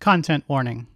Content warning.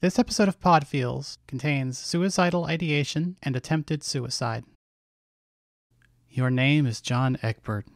This episode of Podfeels contains suicidal ideation and attempted suicide. Your name is John Egbert,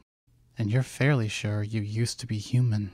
and you're fairly sure you used to be human.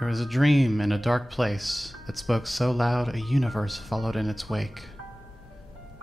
There was a dream in a dark place that spoke so loud a universe followed in its wake.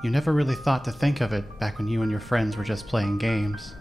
You never really thought to think of it back when you and your friends were just playing games.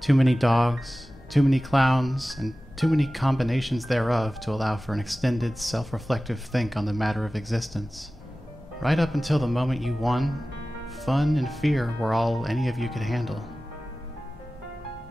Too many dogs, too many clowns, and too many combinations thereof to allow for an extended, self reflective think on the matter of existence. Right up until the moment you won, fun and fear were all any of you could handle.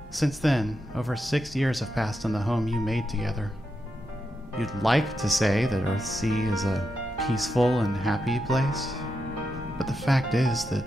Since then, over six years have passed in the home you made together. You'd like to say that Earth C is a peaceful and happy place, but the fact is that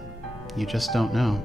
you just don't know.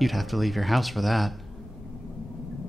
You'd have to leave your house for that.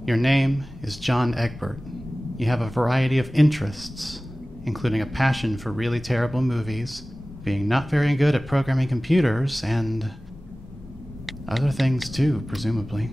Your name is John Egbert. You have a variety of interests, including a passion for really terrible movies, being not very good at programming computers, and other things too, presumably.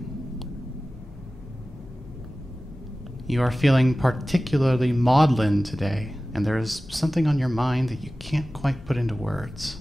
You are feeling particularly maudlin today, and there is something on your mind that you can't quite put into words.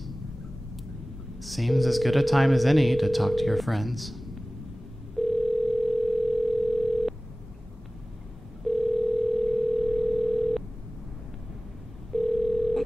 Seems as good a time as any to talk to your friends.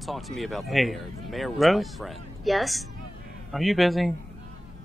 Talk to me about the Hey, mayor. The mayor was Rose? my friend. Yes? Are you busy?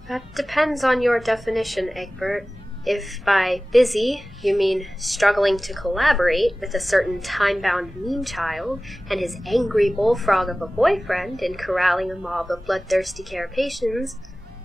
That depends on your definition, Egbert. If by busy you mean struggling to collaborate with a certain time bound meme child and his angry bullfrog of a boyfriend in corralling a mob of bloodthirsty carapacians,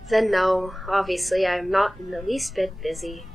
then no, obviously I am not in the least bit busy.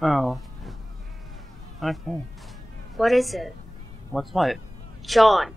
Oh. Okay. What is it? What's what? John,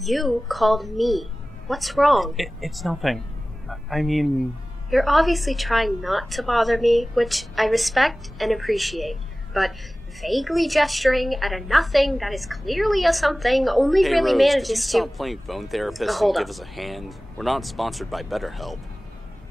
you called me. What's wrong? It, it's nothing. I- I mean, You're obviously trying not to bother me, which I respect and appreciate, but vaguely gesturing at a nothing that is clearly a something only Hey, really Rose, could you manages to. stop playing phone therapist hold and give us a hand? We're not sponsored by BetterHelp.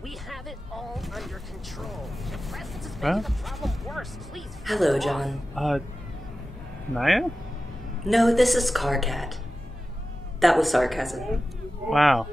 We have it all under control. Your presence is Huh? the problem worse. Please. Hello, John. uh, Naya? No, this is Karkat. That was sarcasm. Wow.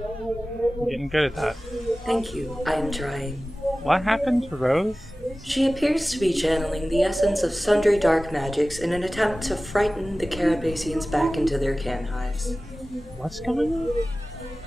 You're getting good at that. Thank you. I am trying. What happened to Rose? She appears to be channeling the essence of sundry dark magics in an attempt to frighten the Carapacians back into their can hives. What's going on?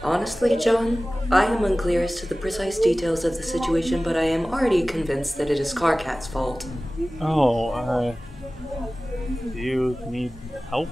Honestly, John, I am unclear as to the precise details of the situation, but I am already convinced that it is Karkat's fault. Oh, uh. Do you need help?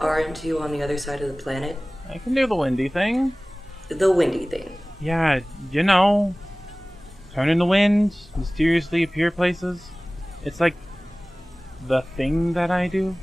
Aren't you on the other side of the planet? I can do the windy thing. The windy thing. Yeah, you know. Turn in the wind, mysteriously appear places. It's like the thing that I do.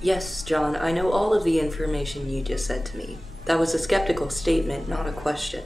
Yes, John, I know all of the information you just said to me. That was a skeptical statement, not a question.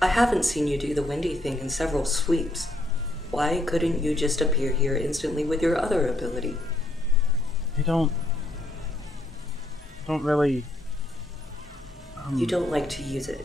I haven't seen you do the windy thing in several sweeps. Why couldn't you just appear here instantly with your other ability? I don't. Don't really. Um, You don't like to use it.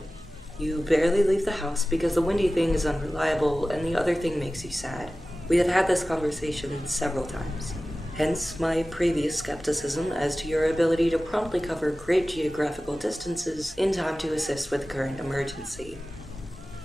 You barely leave the house because the windy thing is unreliable and the other thing makes you sad. We have had this conversation several times. Hence my previous skepticism as to your ability to promptly cover great geographical distances in time to assist with the current emergency.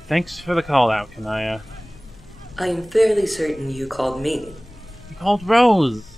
Thanks for the call out, Kanaya. I am fairly certain you called me. You called Rose!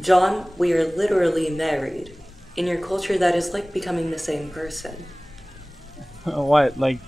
John, we are literally married. In your culture, that is like becoming the same person. what, like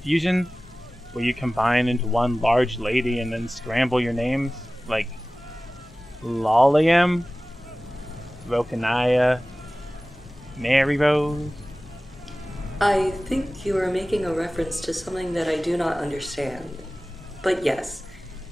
fusion? Where you combine into one large lady and then scramble your names? Like Loliam? Rokanaya? Mary Rose? I think you are making a reference to something that I do not understand. But yes,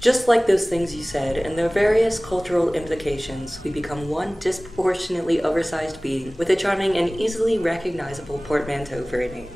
just like those things you said and their various cultural implications, we become one disproportionately oversized being with a charming and easily recognizable portmanteau for a name.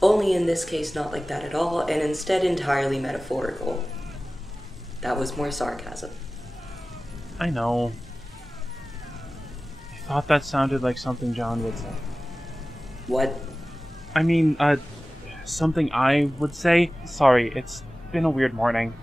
Only in this case, not like that at all, and instead entirely metaphorical. That was more sarcasm. I know. I thought that sounded like something John would say. What? I mean, uh, something I would say. Sorry, it's been a weird morning.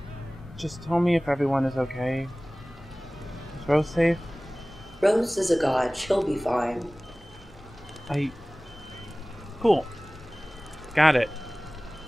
Just tell me if everyone is okay. Is Rose safe? Rose is a god. She'll be fine. I. Cool. Got it.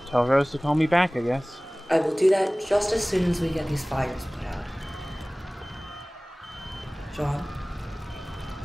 Tell Rose to call me back, I guess. I will do that just as soon as we get these fires put out. John,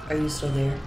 are you still there?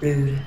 Rude.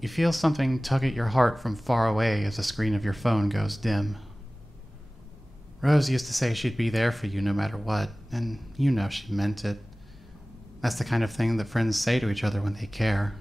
You feel something tug at your heart from far away as the screen of your phone goes dim. Rose used to say she'd be there for you no matter what, and you know she meant it. That's the kind of thing that friends say to each other when they care.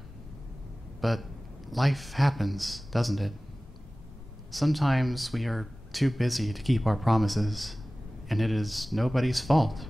But life happens, doesn't it? Sometimes we are too busy to keep our promises, and it is nobody's fault.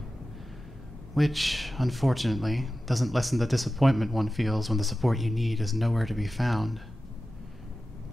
Which, unfortunately, doesn't lessen the disappointment one feels when the support you need is nowhere to be found.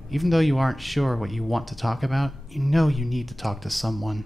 Even though you aren't sure what you want to talk about, you know you need to talk to someone.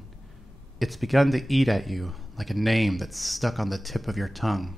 It's begun to eat at you like a name that's stuck on the tip of your tongue.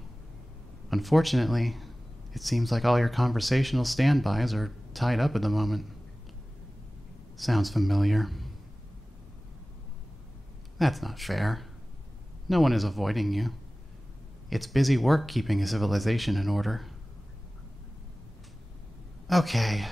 Unfortunately, it seems like all your conversational standbys are tied up at the moment. Sounds familiar. That's not fair. No one is avoiding you. It's busy work keeping a civilization in order. Okay,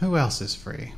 who else is free?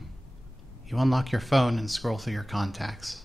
You unlock your phone and scroll through your contacts.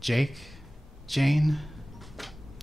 Jake? Jane?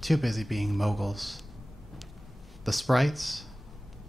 Too busy being moguls. The sprites?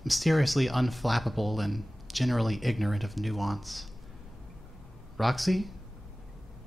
Mysteriously unflappable and generally ignorant of nuance. Roxy?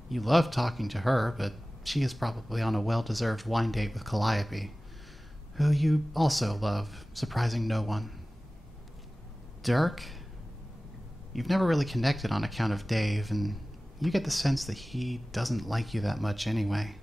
You love talking to her, but she is probably on a well deserved wine date with Calliope, who you also love, surprising no one. Dirk? You've never really connected on account of Dave, and you get the sense that he doesn't like you that much anyway.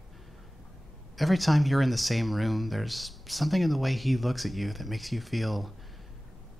Every time you're in the same room, there's something in the way he looks at you that makes you feel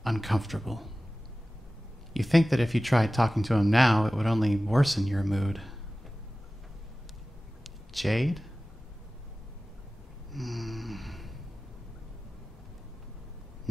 uncomfortable. You think that if you tried talking to him now, it would only worsen your mood. Jade? Hmm.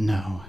No.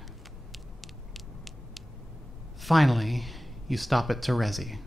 Finally, you stop at Terezi.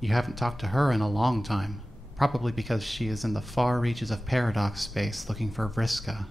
You haven't talked to her in a long time, probably because she is in the far reaches of paradox space looking for Vriska.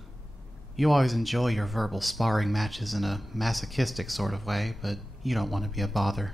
You always enjoy your verbal sparring matches in a masochistic sort of way, but you don't want to be a bother.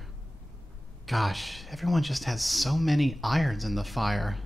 Gosh, everyone just has so many irons in the fire.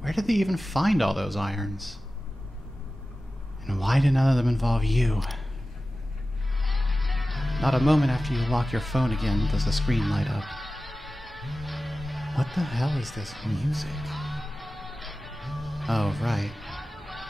Where did they even find all those irons? And why did none of them involve you? Not a moment after you lock your phone again does the screen light up. What the hell is this music? Oh, right.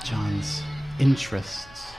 John's interests.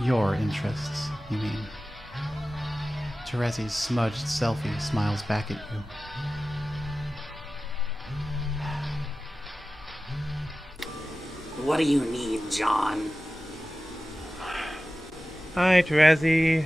Your interests, you mean. Terezi's smudged selfie smiles back at you. What do you need, John? Hi, Terezi.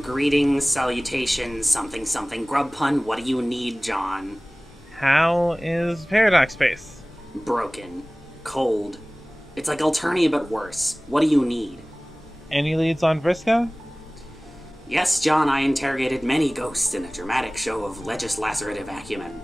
Greetings, salutations, something something. Grub pun, what do you need, John? How is Paradox Space? Broken. Cold. It's like Alternia, but worse. What do you need? Any leads on Vriska? Yes, John, I interrogated many ghosts in a dramatic show of legislative acumen.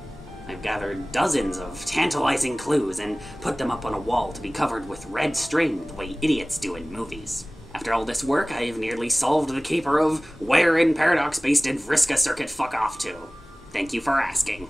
I've gathered dozens of tantalizing clues and put them up on a wall to be covered with red string the way idiots do in movies. After all this work, I have nearly solved the caper of where in Paradox Space did Vriska Serket fuck off to. Thank you for asking.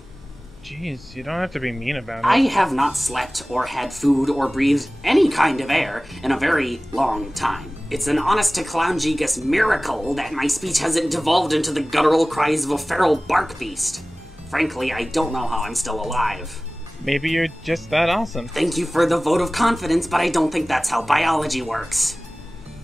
Jeez, you don't have to be mean about it. I have not slept or had food or breathed any kind of air in a very long time. It's an honest to clowngeekus miracle that my speech hasn't devolved into the guttural cries of a feral bark beast. Frankly, I don't know how I'm still alive. Maybe you're just that awesome. Thank you for the vote of confidence, but I don't think that's how biology works.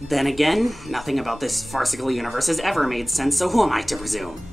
Then again, nothing about this farcical universe has ever made sense, so who am I to presume?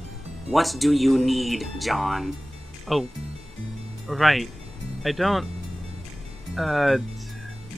What do you need, John? Oh, right. I don't, uh,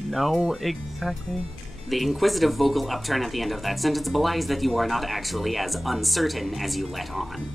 know exactly. The inquisitive vocal upturn at the end of that sentence belies that you are not actually as uncertain as you let on.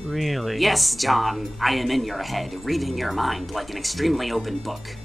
Really? Yes, John, I am in your head, reading your mind like an extremely open book.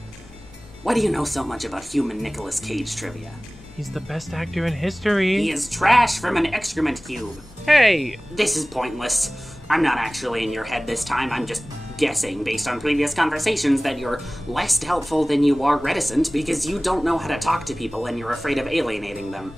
Why do you know so much about human Nicolas Cage trivia? He's the best actor in history. He is trash from an excrement cube. Hey! This is pointless. I'm not actually in your head this time, I'm just guessing based on previous conversations that you're less doubtful than you are reticent because you don't know how to talk to people and you're afraid of alienating them.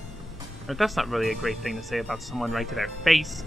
But that's not really a great thing to say about someone right to their face.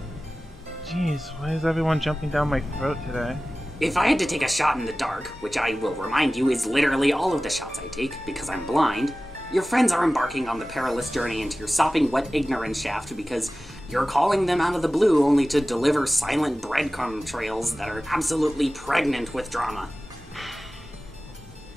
Jeez, why is everyone jumping down my throat today? If I had to take a shot in the dark, which I will remind you is literally all of the shots I take because I'm blind, your friends are embarking on the perilous journey into your sopping wet ignorance shaft because you're calling them out of the blue only to deliver silent breadcrumb trails that are absolutely pregnant with drama.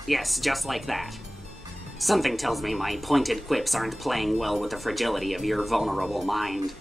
Yes, just like that. Something tells me my pointed quips aren't playing well with the fragility of your vulnerable mind.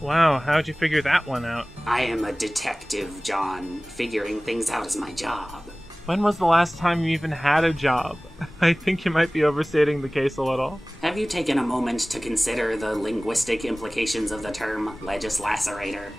Wow, how'd you figure that one out? I am a detective, John. Figuring things out is my job. When was the last time you even had a job? I think you might be overstating the case a little. Have you taken a moment to consider the linguistic implications of the term legislacerator?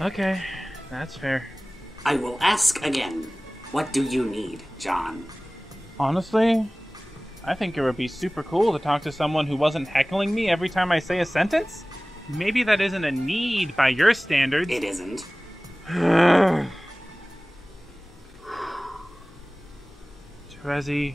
Okay, that's fair. I will ask again. What do you need, John? Honestly, I think it would be super cool to talk to someone who wasn't heckling me every time I say a sentence. Maybe that isn't a need by your standards. It isn't. Terezi.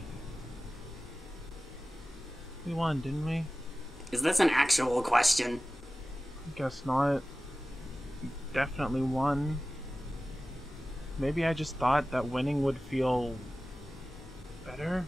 We won, didn't we? Is this an actual question? I guess not. Definitely won. Maybe I just thought that winning would feel better?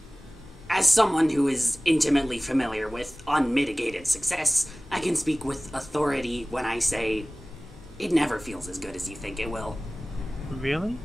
As someone who is intimately familiar with unmitigated success, I can speak with authority when I say it never feels as good as you think it will. Really?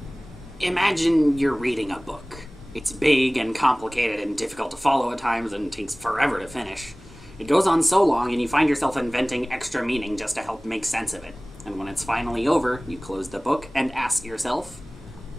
Imagine you're reading a book. It's big and complicated and difficult to follow at times and takes forever to finish. It goes on so long and you find yourself inventing extra meaning just to help make sense of it. And when it's finally over, you close the book and ask yourself,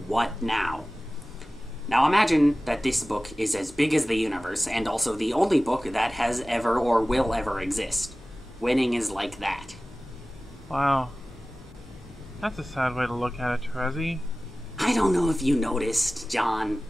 what now? Now imagine that this book is as big as the universe and also the only book that has ever or will ever exist. Winning is like that. Wow. That's a sad way to look at it, Terezi. I don't know if you noticed, John.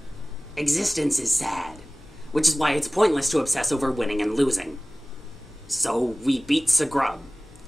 Existence is sad, which is why it's pointless to obsess over winning and losing. So we beat Sgrub.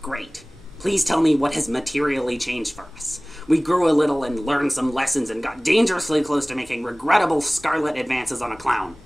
Great. Please tell me what has materially changed for us. We grew a little and learned some lessons and got dangerously close to making regrettable scarlet advances on a clown.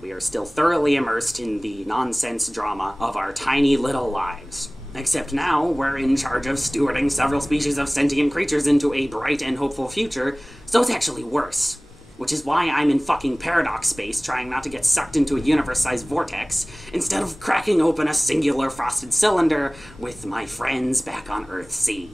We are still thoroughly immersed in the nonsense drama of our tiny little lives. Except now, we're in charge of stewarding several species of sentient creatures into a bright and hopeful future, so it's actually worse. Which is why I'm in fucking paradox space trying not to get sucked into a universe sized vortex, instead of cracking open a singular frosted cylinder with my friends back on Earth C.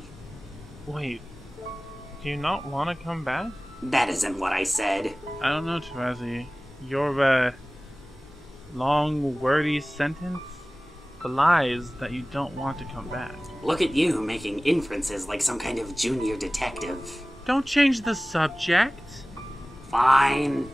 Wait, do you not want to come back? That isn't what I said. I don't know, Terezi. Your, uh, long, wordy sentence belies that you don't want to come back. Look at you making inferences like some kind of junior detective. Don't change the subject. Fine.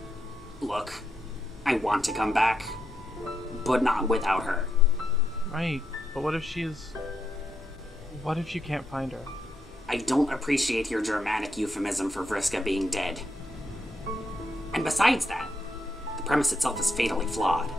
Look, I want to come back, but not without her. Right, but what if she's. What if you can't find her? I don't appreciate your Germanic euphemism for Vriska being dead. And besides that, the premise itself is fatally flawed.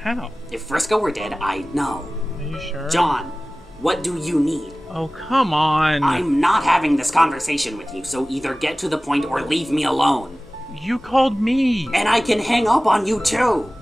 How? If Vriska were dead, I'd know. Are you sure? John, what do you need? Oh, come on. I'm not having this conversation with you, so either get to the point or leave me alone. You called me. And I can hang up on you too.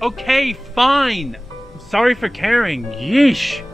Okay, fine. I'm sorry for caring. Yeesh.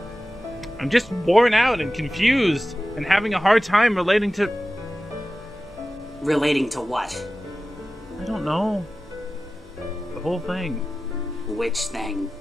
I'm just worn out and confused and having a hard time relating to. Relating to what? I don't know. The whole thing. Which thing?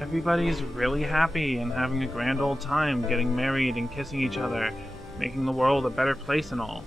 Everybody's really happy and having a grand old time getting married and kissing each other, making the world a better place and all.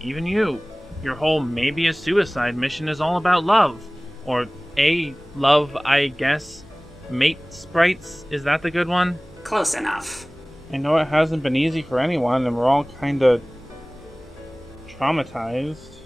Even you. Your whole maybe a suicide mission is all about love. Or a love, I guess. Mate sprites, is that the good one? Close enough. I know it hasn't been easy for anyone, and we're all kinda traumatized.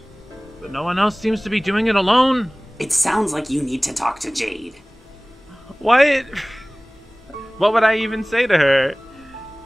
But no one else seems to be doing it alone. It sounds like you need to talk to Jade. What? What would I even say to her?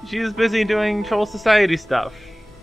She's busy doing troll society stuff.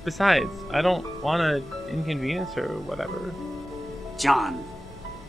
Besides, I don't want to inconvenience her or whatever. John,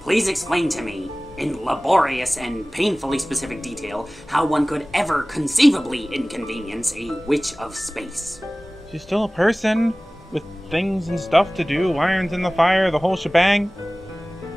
please explain to me, in laborious and painfully specific detail, how one could ever conceivably inconvenience a witch of space. She's still a person. with things and stuff to do, irons in the fire, the whole shebang.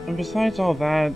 And besides all that,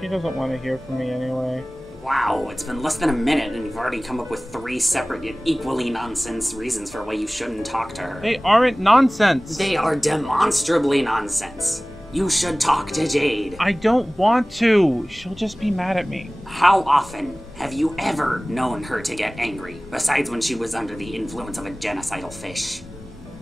she doesn't want to hear from me anyway. Wow, it's been less than a minute and you've already come up with three separate yet equally nonsense reasons for why you shouldn't talk to her. They aren't nonsense. They are demonstrably nonsense. You should talk to Jade. I don't want to. She'll just be mad at me. How often have you ever known her to get angry, besides when she was under the influence of a genocidal fish?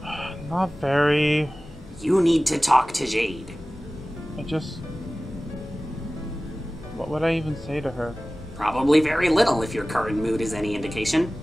Not very. You need to talk to Jade. I just. What would I even say to her? Probably very little if your current mood is any indication.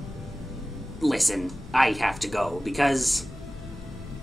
Listen, I have to go because.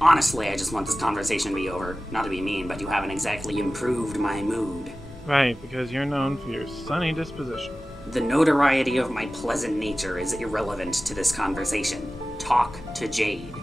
Honestly, I just want this conversation to be over. Not to be mean, but you haven't exactly improved my mood. Right, because you're known for your sunny disposition. The notoriety of my pleasant nature is irrelevant to this conversation. Talk to Jade.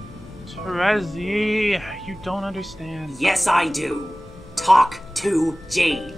Terezi, you don't understand. Yes, I do. Talk to Jade.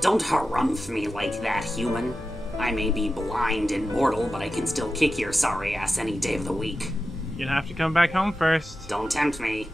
Don't harumph me like that, human. I may be blind and mortal, but I can still kick your sorry ass any day of the week. You'd have to come back home first. Don't tempt me.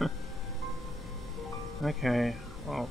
Okay, well.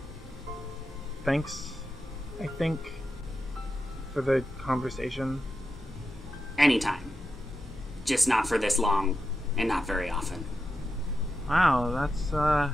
Thanks, I think, for the conversation. Anytime. Just not for this long, and not very often. Wow, that's, uh.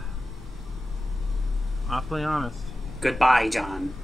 awfully honest. Goodbye, John.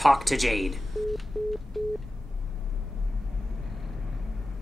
Talk to Jade.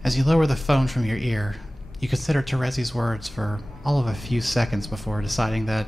As you lower the phone from your ear, you consider Terezi's words for all of a few seconds before deciding that,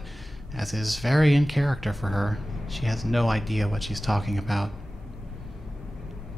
as is very in character for her, she has no idea what she's talking about.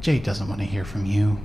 Jade doesn't want to hear from you.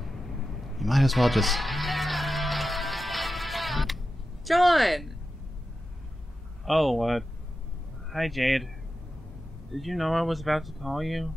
You might as well just. John! Oh, uh. Hi, Jade. Did you know I was about to call you?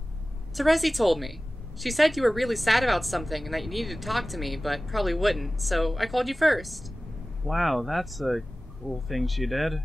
Terezi told me. She said you were really sad about something and that you needed to talk to me, but probably wouldn't, so I called you first. Wow, that's a cool thing she did.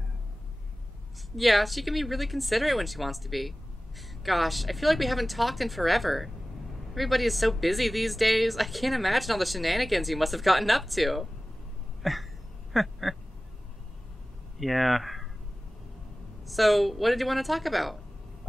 Yeah, she can be really considerate when she wants to be. Gosh, I feel like we haven't talked in forever. Everybody is so busy these days, I can't imagine all the shenanigans you must have gotten up to. Yeah. So, what did you want to talk about?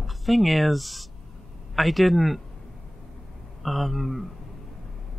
The thing is, I didn't. Um.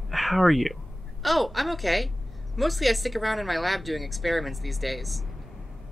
How are you? Oh, I'm okay. Mostly I stick around in my lab doing experiments these days.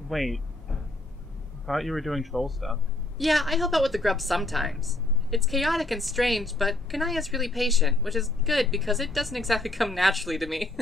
Wait. I thought you were doing troll stuff. Yeah, I help out with the grubs sometimes. It's chaotic and strange, but Kanaya's really patient, which is good because it doesn't exactly come naturally to me.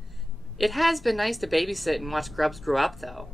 it has been nice to babysit and watch grubs grow up, though.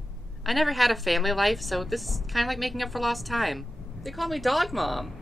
I never had a family life, so this is kind of like making up for lost time. They call me Dog Mom.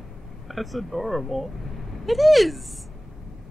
That's adorable. It is!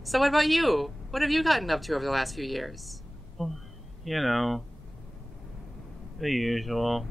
So, what about you? What have you gotten up to over the last few years? You know. The usual.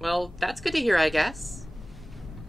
Well, that's good to hear, I guess.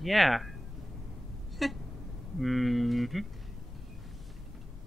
Yeah. mm-hmm.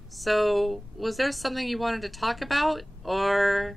So, was there something you wanted to talk about? Or.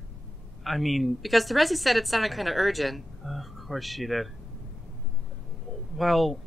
I mean, Because Terezi said it sounded kind of urgent. of course she did. Well,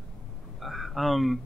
um,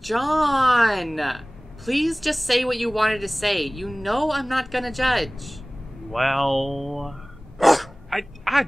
John! Please just say what you wanted to say. You know I'm not gonna judge. well, I, I,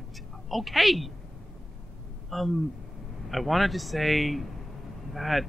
okay. Um, I wanted to say that.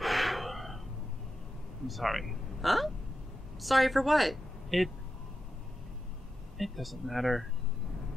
I'm sorry. Huh? Sorry for what? It. It doesn't matter.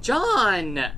John!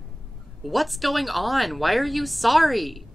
What's going on? Why are you sorry?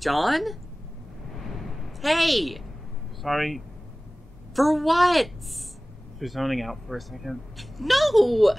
John? Hey! Sorry For what? for zoning out for a second. No!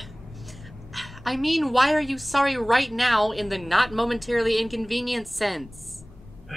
I mean, why are you sorry right now in the not momentarily inconvenient sense?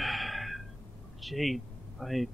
Jade, I.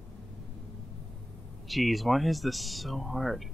Jeez, why is this so hard?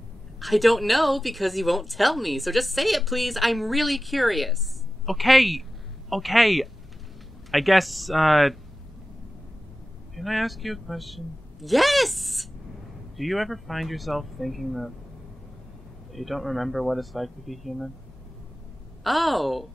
I don't know because you won't tell me, so just say it, please. I'm really curious. Okay, okay. I guess, uh. Can I ask you a question? Yes! Do you ever find yourself thinking that you don't remember what it's like to be human? Oh.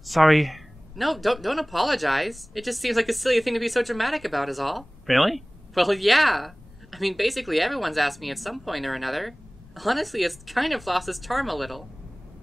Sorry. No, don't don't apologize. It just seems like a silly thing to be so dramatic about is all. Really? Well, yeah. I mean, basically everyone's asked me at some point or another. Honestly, it's kind of lost its charm a little.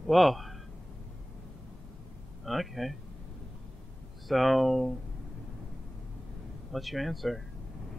Whoa. Okay. So, what's your answer?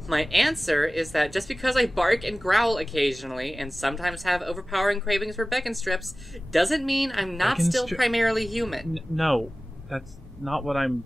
My answer is that just because I bark and growl occasionally, and sometimes have overpowering cravings for bacon strips, doesn't mean I'm not still stri- primarily human. N- no, that's not what I'm.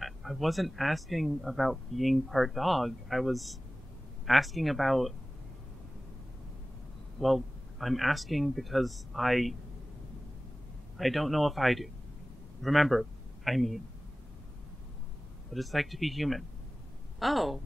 I, I wasn't asking about being part dog. I was asking about. Well, I'm asking because I. I don't know if I do. Remember, I mean. What it's like to be human. Oh.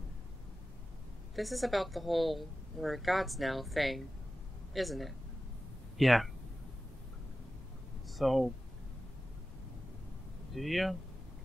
This is about the whole we're gods now thing, isn't it? Yeah. So. Do you?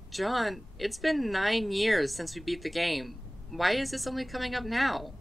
John, it's been nine years since we beat the game. Why is this only coming up now?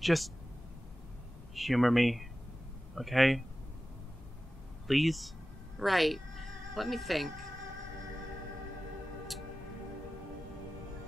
Just. Humor me. Okay? Please? Right. Let me think.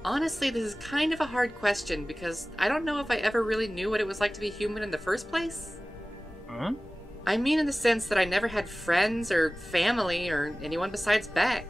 Honestly, this is kind of a hard question because I don't know if I ever really knew what it was like to be human in the first place. Huh? I mean, in the sense that I never had friends or family or anyone besides Bec.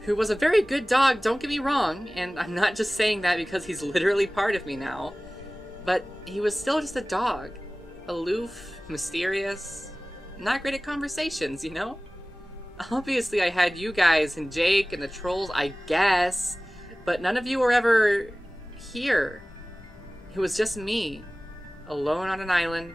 Who was a very good dog, don't get me wrong, and I'm not just saying that because he's literally part of me now. But he was still just a dog. Aloof, mysterious, not great at conversations, you know? Obviously, I had you guys and Jake and the trolls, I guess, but none of you were ever here. It was just me, alone on an island,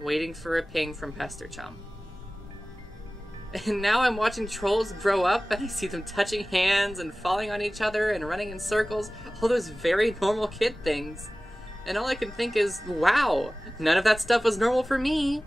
waiting for a ping from Pesterchum. And now I'm watching trolls grow up and I see them touching hands and falling on each other and running in circles, all those very normal kid things. And all I can think is, wow, none of that stuff was normal for me.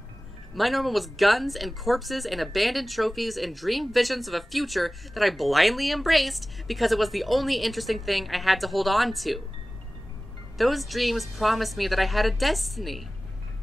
My normal was guns and corpses and abandoned trophies and dream visions of a future that I blindly embraced because it was the only interesting thing I had to hold on to. Those dreams promised me that I had a destiny.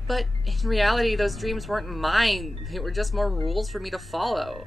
But in reality, those dreams weren't mine. They were just more rules for me to follow.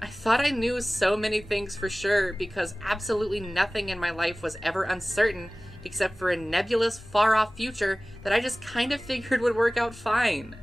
I thought I knew so many things for sure because absolutely nothing in my life was ever uncertain except for a nebulous, far off future that I just kind of figured would work out fine.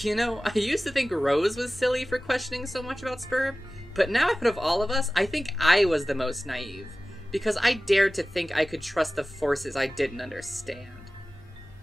You know, I used to think Rose was silly for questioning so much about Sburb, but now out of all of us, I think I was the most naive because I dared to think I could trust the forces I didn't understand.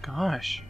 Gosh.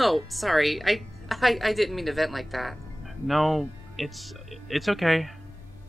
Oh, sorry. I, I I didn't mean to vent like that. No, it's it's okay.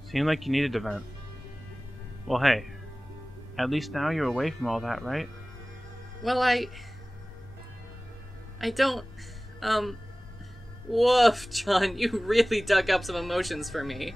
Seemed like you needed to vent. Well, hey, at least now you're away from all that, right? Well, I I don't um woof, John, you really dug up some emotions for me.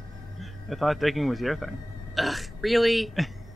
I thought digging was your thing. Ugh, really?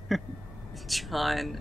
John.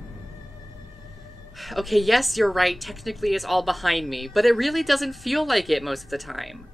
Okay, yes, you're right. Technically, it's all behind me, but it really doesn't feel like it most of the time.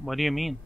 What do you mean?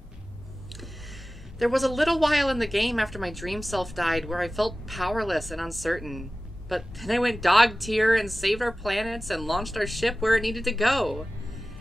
There was a little while in the game after my dream self died where I felt powerless and uncertain. But then I went dog tier and saved our planets and launched our ship where it needed to go.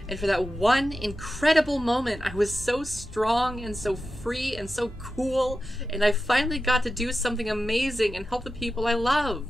And for that one incredible moment, I was so strong and so free and so cool, and I finally got to do something amazing and help the people I love.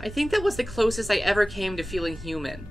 I think that was the closest I ever came to feeling human.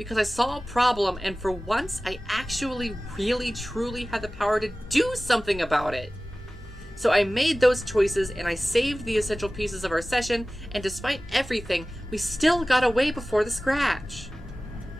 Because I saw a problem, and for once, I actually, really, truly had the power to do something about it. So I made those choices, and I saved the essential pieces of our session, and despite everything, we still got away before the scratch.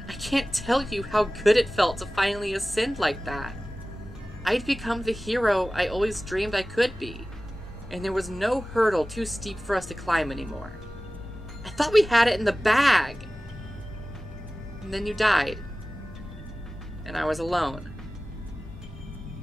I can't tell you how good it felt to finally ascend like that. I'd become the hero I always dreamed I could be, and there was no hurdle too steep for us to climb anymore. I thought we had it in the bag. And then you died. And I was alone.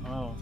Oh.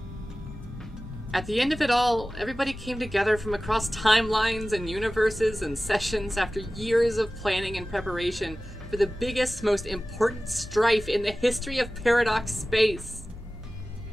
At the end of it all, everybody came together from across timelines and universes and sessions after years of planning and preparation for the biggest, most important strife in the history of Paradox Space.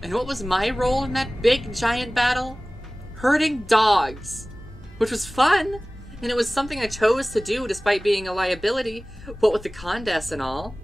And what was my role in that big, giant battle? Herding dogs. Which was fun, and it was something I chose to do despite being a liability, what with the contests and all.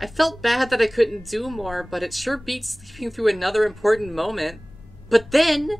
I felt bad that I couldn't do more, but it sure beats sleeping through another important moment. But then,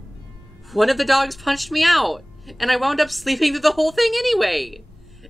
one of the dogs punched me out, and I wound up sleeping through the whole thing anyway.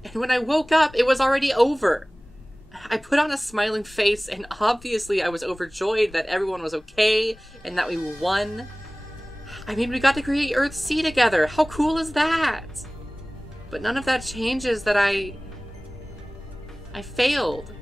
and when I woke up, it was already over. I put on a smiling face, and obviously I was overjoyed that everyone was okay and that we won. I mean, we got to create Earth C together. How cool is that? But none of that changes that I. I failed.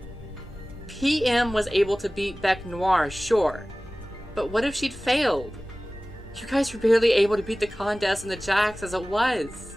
PM was able to beat Bec Noir, sure. But what if she'd failed? You guys were barely able to beat the Condesce and the Jacks as it was.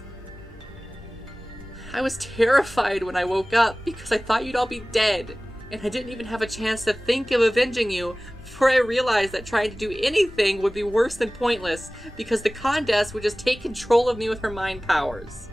I was terrified when I woke up because I thought you'd all be dead, and I didn't even have a chance to think of avenging you before I realized that trying to do anything would be worse than pointless because the Condesce would just take control of me with her mind powers.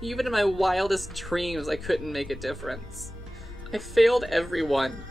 Even in my wildest dreams, I couldn't make a difference. I failed everyone.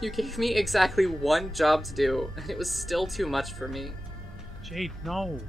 You gave me exactly one job to do, and it was still too much for me. Jade, no.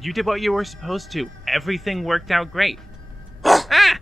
You did what you were supposed to. Everything worked out great. ah!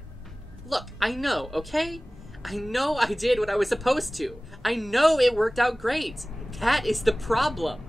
Look, I know, okay? I know I did what I was supposed to. I know it worked out great. That is the problem.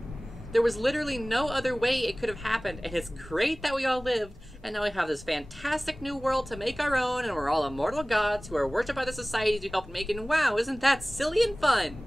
There was literally no other way it could have happened, and it's great that we all lived, and now we have this fantastic new world to make our own, and we're all immortal gods who are worshipped by the societies we helped make, and wow, isn't that silly and fun?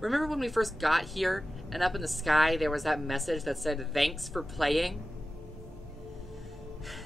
Remember when we first got here, and up in the sky there was that message that said, thanks for playing?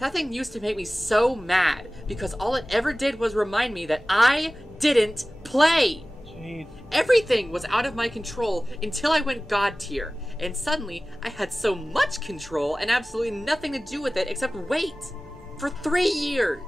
That thing used to make me so mad, because all it ever did was remind me that I didn't play! Jade. Everything was out of my control until I went God tier, and suddenly I had so much control and absolutely nothing to do with it except wait for three years.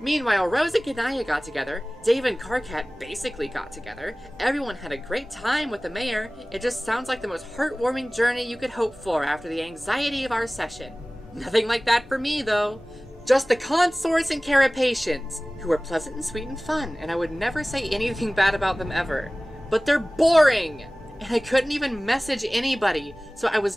Meanwhile, Rose and Kanaya got together, Dave and Karkat basically got together, everyone had a great time with the mayor, it just sounds like the most heartwarming journey you could hope for after the anxiety of our session. Nothing like that for me, though. Just the consorts and carapacians, who are pleasant and sweet and fun, and I would never say anything bad about them ever. But they're boring! And I couldn't even message anybody, so I was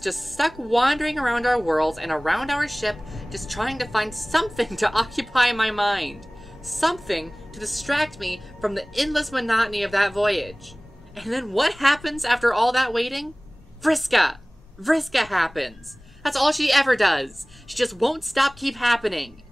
just stuck wandering around our worlds and around our ship, just trying to find something to occupy my mind. Something to distract me from the endless monotony of that voyage. And then what happens after all that waiting? Vriska! Vriska happens! That's all she ever does. She just won't stop keep happening.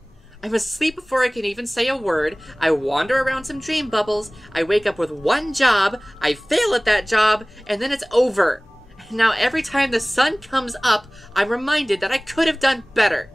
I'm asleep before I can even say a word. I wander around some dream bubbles. I wake up with one job. I fail at that job, and then it's over. And now every time the sun comes up, I'm reminded that I could have done better.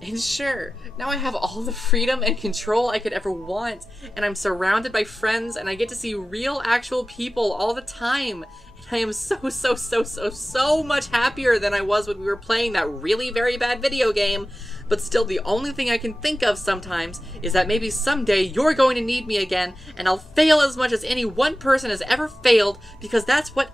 And sure, now I have all the freedom and control I could ever want, and I'm surrounded by friends, and I get to see real, actual people all the time. And I am so, so, so, so, so much happier than I was when we were playing that really very bad video game. But still, the only thing I can think of sometimes is that maybe someday you're going to need me again, and I'll fail as much as any one person has ever failed, because that's what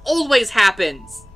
always happens.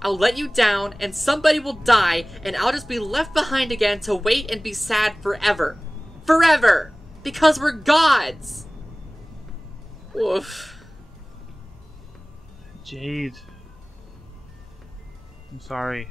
I'll let you down, and somebody will die, and I'll just be left behind again to wait and be sad forever. Forever! Because we're gods! Oof. Jade. I'm sorry.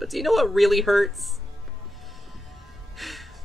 But do you know what really hurts?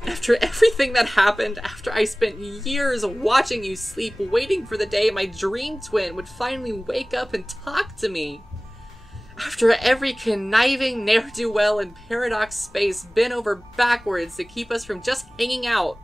After everything that happened, after I spent years watching you sleep, waiting for the day my dream twin would finally wake up and talk to me. After every conniving ne'er-do-well in Paradox space bent over backwards to keep us from just hanging out.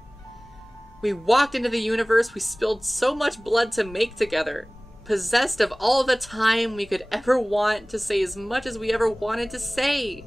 We walked into the universe we spilled so much blood to make together, possessed of all the time we could ever want to say as much as we ever wanted to say.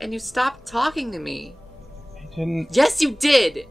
And you stopped talking to me. I didn't. Yes, you did!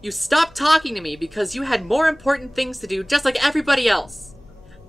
You stopped talking to me because you had more important things to do, just like everybody else.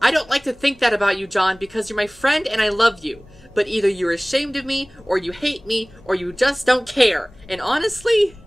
I don't like to think that about you, John, because you're my friend and I love you. But either you're ashamed of me, or you hate me, or you just don't care. And honestly,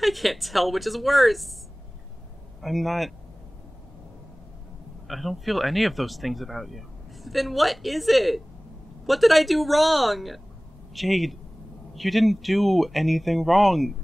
I can't tell which is worse. I'm not. I don't feel any of those things about you. Then what is it? What did I do wrong? Jade, you didn't do anything wrong.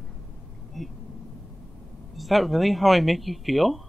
Is that really how I make you feel?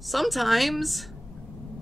Sometimes.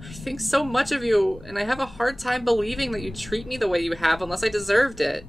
I think so much of you, and I have a hard time believing that you treat me the way you have unless I deserved it.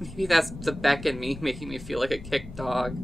Maybe that's the Bec in me making me feel like a kicked dog.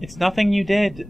It's nothing you did.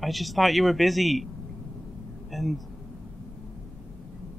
I just thought you were busy. And.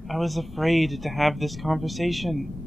I was afraid to have this conversation.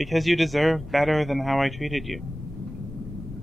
Because you deserve better than how I treated you.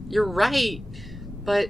You're right, but.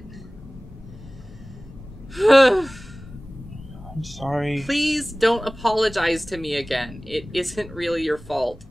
I'm sorry. Please don't apologize to me again. It isn't really your fault.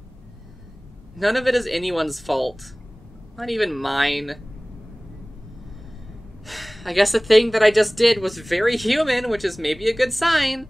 None of it is anyone's fault. Not even mine. I guess the thing that I just did was very human, which is maybe a good sign,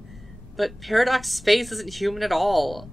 but Paradox Space isn't human at all.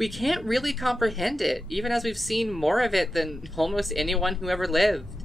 We can't really comprehend it, even as we've seen more of it than almost anyone who ever lived.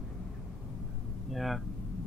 Yeah.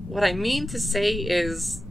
What I mean to say is,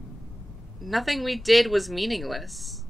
nothing we did was meaningless.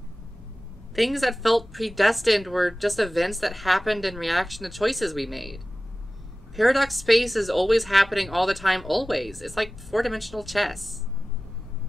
Things that felt predestined were just events that happened in reaction to choices we made. Paradox space is always happening all the time, always. It's like four dimensional chess.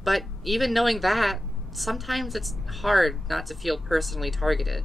But even knowing that, sometimes it's hard not to feel personally targeted.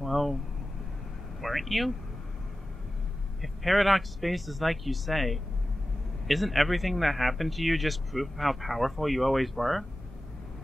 Well, weren't you? If paradox space is like you say, isn't everything that happened to you just proof of how powerful you always were?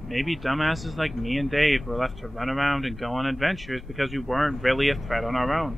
Maybe dumbasses like me and Dave were left to run around and go on adventures because we weren't really a threat on our own.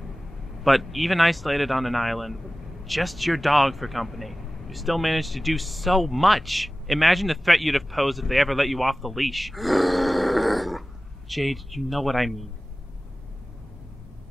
But even isolated on an island, just your dog for company, you still managed to do so much. Imagine the threat you'd have posed if they ever let you off the leash. Jade, you know what I mean.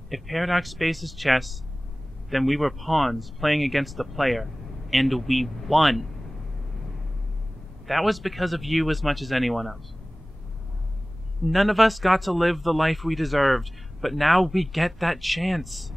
If Paradox Space is chess, then we were pawns playing against the player, and we won. That was because of you as much as anyone else. None of us got to live the life we deserved, but now we get that chance.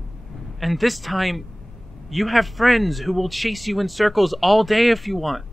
And this time, you have friends who will chase you in circles all day if you want.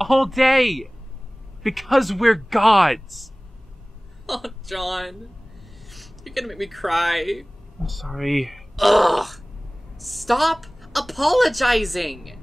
All day! Because we're gods! Oh, John. You're gonna make me cry. I'm sorry. Ugh! Stop apologizing!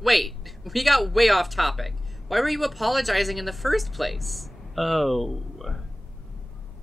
Wait, we got way off topic. Why were you apologizing in the first place? Oh.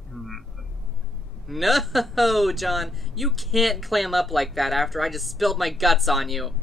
Hmm. No, John, you can't clam up like that after I just spilled my guts on you.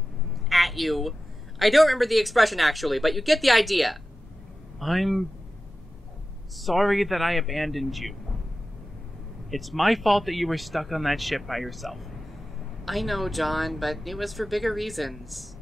At you. I don't remember the expression actually, but you get the idea. I'm sorry that I abandoned you. It's my fault that you were stuck on that ship by yourself. I know, John, but it was for bigger reasons.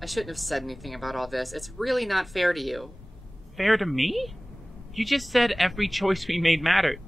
I shouldn't have said anything about all this. It's really not fair to you. Fair to me? You just said every choice we made mattered.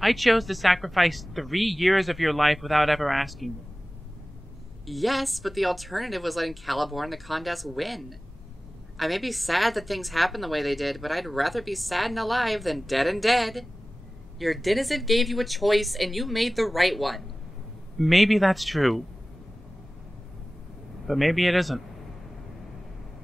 I chose to sacrifice three years of your life without ever asking you. Yes, but the alternative was letting Caliborn and the Condesce win. I may be sad that things happened the way they did, but I'd rather be sad and alive than dead and dead. Your denizen gave you a choice, and you made the right one. Maybe that's true. But maybe it isn't.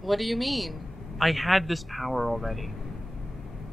What do you mean? I had this power already.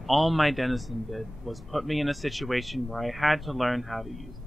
All my denizen did was put me in a situation where I had to learn how to use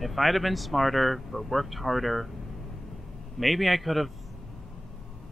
it. If I'd have been smarter or worked harder, maybe I could have.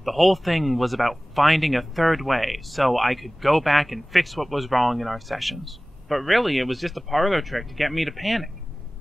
The whole thing was about finding a third way so I could go back and fix what was wrong in our sessions. But really, it was just a parlor trick to get me to panic.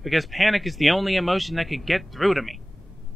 Because panic is the only emotion that could get through to me.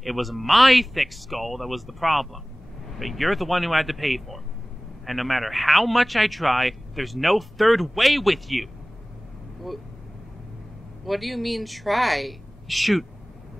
It was my thick skull that was the problem. But you're the one who had to pay for it. And no matter how much I try, there's no third way with you. Wh- What do you mean, try? Shoot.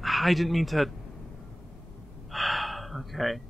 I didn't mean to. okay.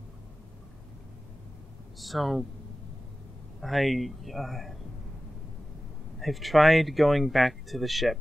So. I. Uh, I've tried going back to the ship.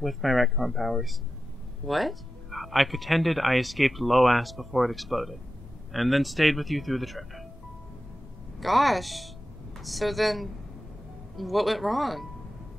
With my retcon powers. What? I pretended I escaped LOWAS before it exploded, and then stayed with you through the trip. Gosh. So then, what went wrong?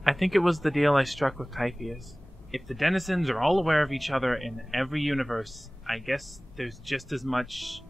I think it was the deal I struck with Typheus. If the denizens are all aware of each other in every universe, I guess there's just as much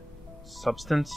substance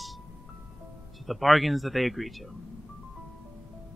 to the bargains that they agree to.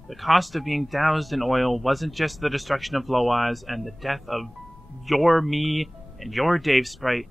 The cost of being doused in oil wasn't just the destruction of LOWAS and the death of your me and your Dave Sprite.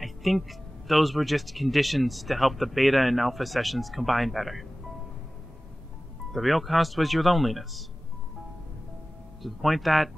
I think those were just conditions to help the beta and alpha sessions combine better. The real cost was your loneliness. To the point that,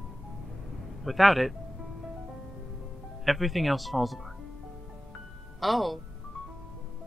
without it, everything else falls apart. Oh.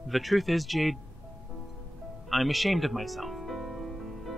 The truth is, Jade, I'm ashamed of myself.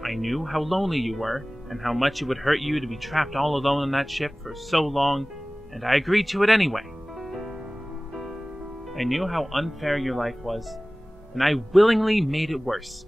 I knew how lonely you were, and how much it would hurt you to be trapped all alone on that ship for so long, and I agreed to it anyway. I knew how unfair your life was, and I willingly made it worse.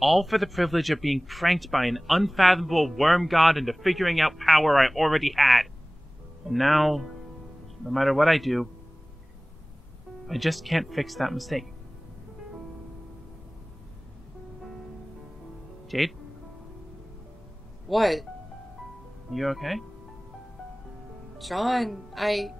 All for the privilege of being pranked by an unfathomable worm god into figuring out power I already had. And now, no matter what I do, I just can't fix that mistake. Jade, What? you okay? John, I.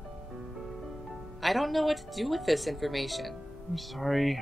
I don't know what to do with this information. I'm sorry.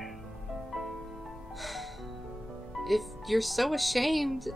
If you're so ashamed,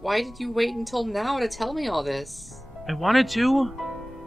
why did you wait until now to tell me all this? I wanted to.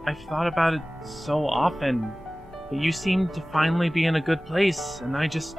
I've thought about it so often. But you seemed to finally be in a good place, and I just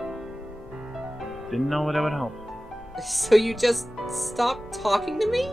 didn't know what I would help. So you just stopped talking to me?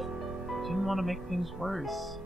Didn't want to make things worse.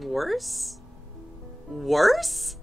Worse? Worse?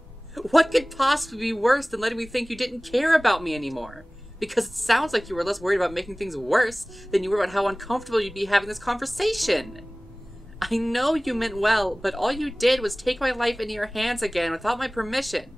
What could possibly be worse than letting me think you didn't care about me anymore? Because it sounds like you were less worried about making things worse than you were about how uncomfortable you'd be having this conversation. I know you meant well, but all you did was take my life into your hands again without my permission.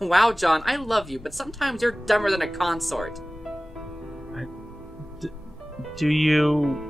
Wow, John, I love you, but sometimes you're dumber than a consort. Do you.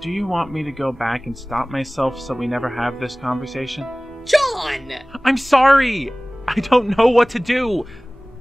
Do you want me to go back and stop myself so we never have this conversation? John! I'm sorry! I don't know what to do!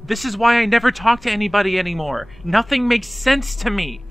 This is why I never talk to anybody anymore. Nothing makes sense to me.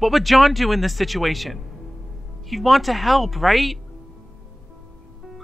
What would John do in this situation? He'd want to help, right?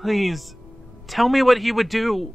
Please, tell me what he would do.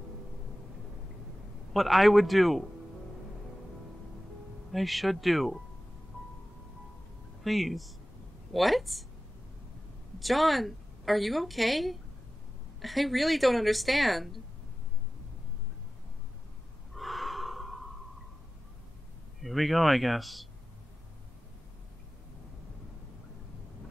What I would do. I should do. Please. What? John, are you okay? I really don't understand. Here we go, I guess.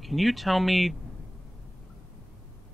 Can you tell me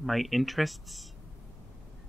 my interests?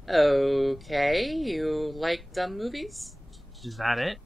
Okay, you like dumb movies? Is that it?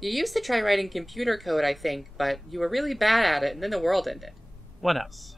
You used to try writing computer code, I think, but you were really bad at it and then the world ended. What else?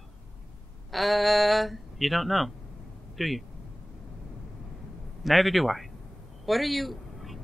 Uh, You don't know, do you? Neither do I. what are you.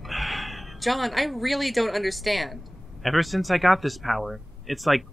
John, I really don't understand. Ever since I got this power, it's like,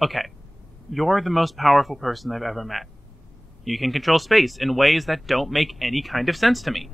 okay, you're the most powerful person I've ever met. You can control space in ways that don't make any kind of sense to me.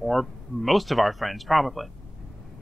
Or most of our friends, probably.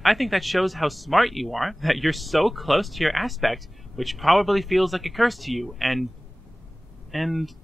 I think that shows how smart you are, that you're so close to your aspect, which probably feels like a curse to you, and. and.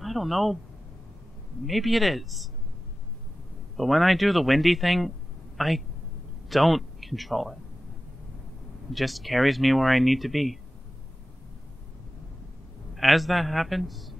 I don't know. Maybe it is. But when I do the windy thing, I don't control it. It just carries me where I need to be. As that happens,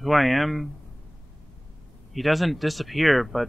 who I am, he doesn't disappear, but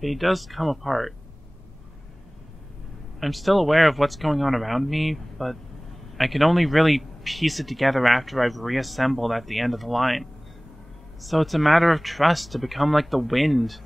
he does come apart. I'm still aware of what's going on around me, but I can only really piece it together after I've reassembled at the end of the line. So it's a matter of trust to become like the wind,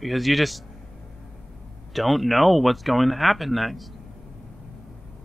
because you just don't know what's going to happen next.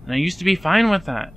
And I used to be fine with that.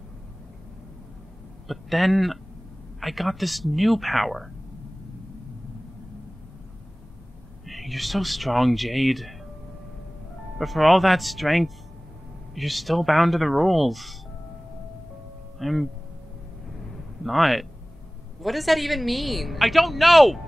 But then I got this new power. You're so strong, Jade. But for all that strength, you're still bound to the rules. I'm not. What does that even mean? I don't know!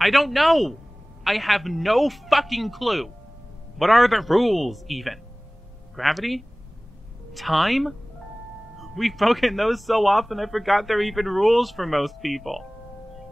I don't know! I have no fucking clue. What are the rules, even? Gravity? Time? We've broken those so often I forgot there are even rules for most people.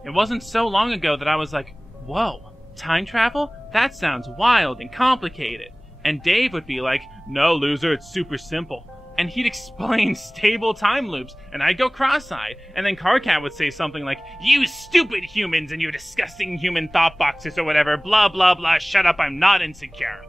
It wasn't so long ago that I was like, whoa, time travel? That sounds wild and complicated. And Dave would be like, no, loser, it's super simple. And he'd explain stable time loops, and I'd go cross eyed. And then Karkat would say something like, You stupid humans and your disgusting human thought boxes or whatever, blah blah blah, shut up, I'm not insecure.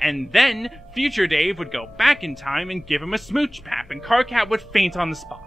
And then future Dave would go back in time and give him a smooch pap, and Karkat would faint on the spot.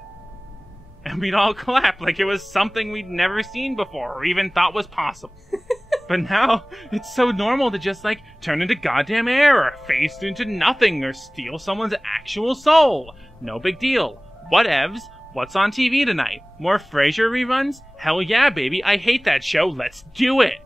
And we'd all clap like it was something we'd never seen before or even thought was possible. but now, it's so normal to just like turn into goddamn air or phase into nothing or steal someone's actual soul. No big deal. Whatevs, What's on TV tonight? More Frasier reruns? Hell yeah, baby. I hate that show. Let's do it.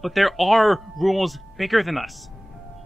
But there are rules bigger than us.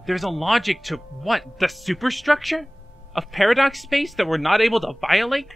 There's a logic to what? The superstructure? Of paradox space that we're not able to violate?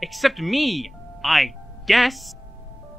Except me, I guess.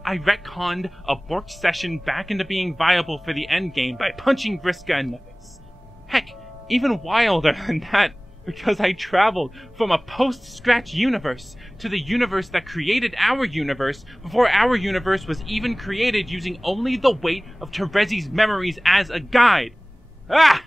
I retconned a borked session back into being viable for the endgame by punching Vriska in the face. Heck, even wilder than that, because I traveled from a post-scratch universe to the universe that created our universe before our universe was even created using only the weight of Terezi's memories as a guide. Ah!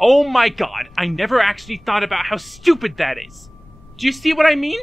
Oh my god, I never actually thought about how stupid that is. Do you see what I mean?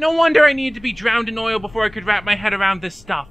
No wonder I needed to be drowned in oil before I could wrap my head around this stuff.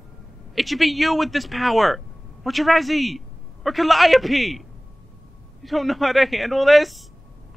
It should be you with this power, or Terezi, or Calliope. You don't know how to handle this?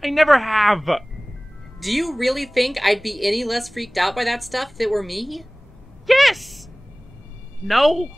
I never have. Do you really think I'd be any less freaked out by that stuff if it were me? Yes! No?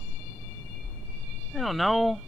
I don't know.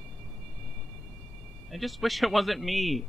I just wish it wasn't me.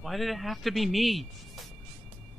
Why did it have to be me?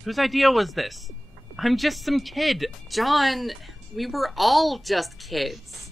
Whose idea was this? I'm just some kid. John, we were all just kids.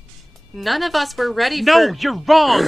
None of us were ready No, for. you're wrong!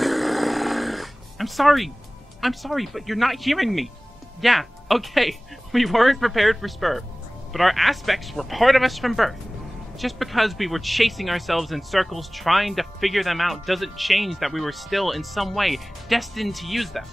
I'm sorry. I'm sorry, but you're not hearing me. Yeah, okay, we weren't prepared for Sburb, but our aspects were part of us from birth. Just because we were chasing ourselves in circles trying to figure them out doesn't change that we were still, in some way, destined to use them.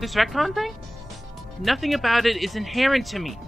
This retcon thing? Nothing about it is inherent to me.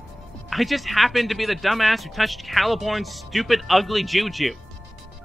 I just happened to be the dumbass who touched Caliborn's stupid, ugly juju.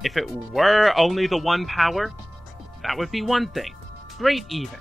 If it were only the one power, that would be one thing. Great, even.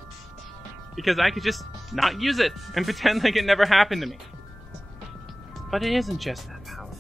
Because I could just not use it and pretend like it never happened to me. But it isn't just that power.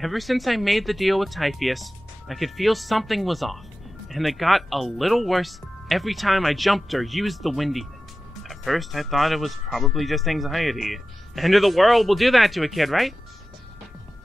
Ever since I made the deal with Typheus, I could feel something was off, and it got a little worse every time I jumped or used the windy thing. At first, I thought it was probably just anxiety. End of the world will do that to a kid, right?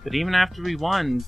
But even after we won,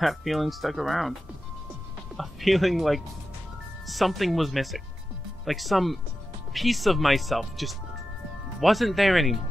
that feeling stuck around. A feeling like something was missing. Like some piece of myself just wasn't there anymore.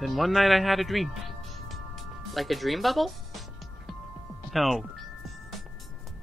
Then one night I had a dream. Like a dream bubble? No.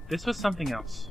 This was something else.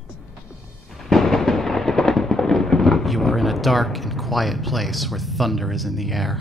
You are in a dark and quiet place where thunder is in the air.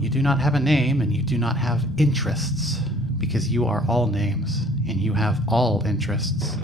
You do not have a name and you do not have interests because you are all names and you have all interests.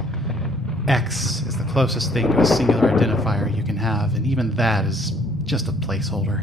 X is the closest thing to a singular identifier you can have, and even that is just a placeholder.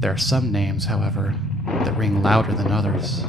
There are some names, however, that ring louder than others,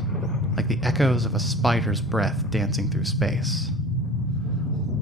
like the echoes of a spider's breath dancing through space.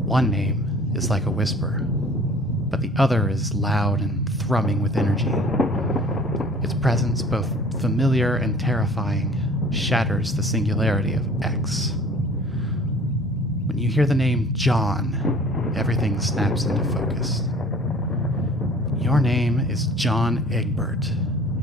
One name is like a whisper, but the other is loud and thrumming with energy. Its presence, both familiar and terrifying, shatters the singularity of X. When you hear the name John, everything snaps into focus. Your name is John Egbert,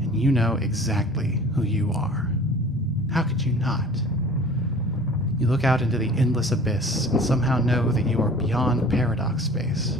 and you know exactly who you are. How could you not? You look out into the endless abyss and somehow know that you are beyond paradox space,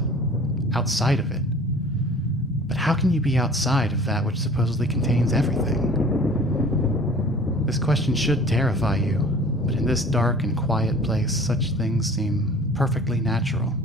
outside of it. But how can you be outside of that which supposedly contains everything? This question should terrify you, but in this dark and quiet place, such things seem perfectly natural.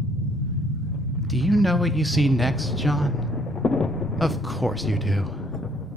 Do you know what you see next, John? Of course you do.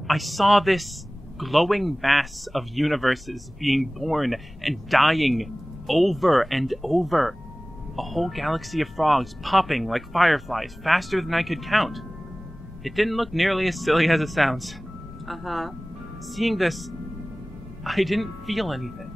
I saw this glowing mass of universes being born and dying over and over. A whole galaxy of frogs popping like fireflies faster than I could count. It didn't look nearly as silly as it sounds. Uh huh. Seeing this, I didn't feel anything,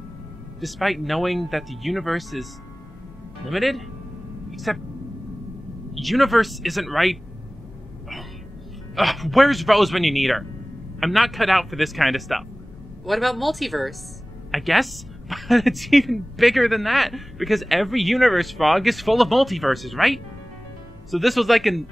despite knowing that the universe is limited. Except, universe isn't right. Ugh, where's Rose when you need her? I'm not cut out for this kind of stuff. What about multiverse? I guess, but it's even bigger than that because every universe frog is full of multiverses, right? So this was like an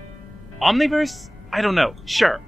omniverse? I don't know. Sure.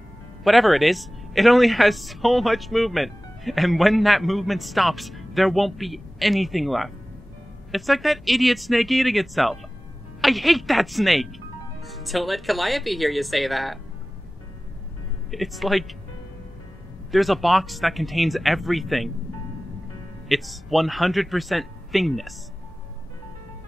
Whatever it is, it only has so much movement. And when that movement stops, there won't be anything left. It's like that idiot snake eating itself. I hate that snake! Don't let Calliope hear you say that. It's like there's a box that contains everything. It's 100% thingness.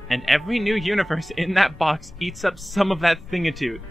And every new universe in that box eats up some of that thingitude.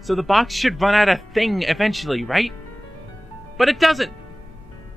So the box should run out of thing eventually, right? But it doesn't!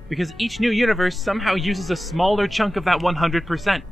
Because each new universe somehow uses a smaller chunk of that 100%.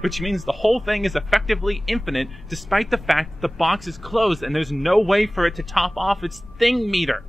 Which means the whole thing is effectively infinite despite the fact that the box is closed and there's no way for it to top off its thing meter.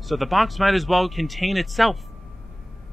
So the box might as well contain itself.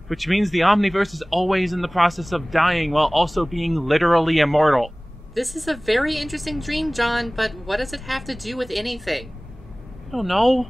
Which means the Omniverse is always in the process of dying while also being literally immortal. This is a very interesting dream, John, but what does it have to do with anything? I don't know.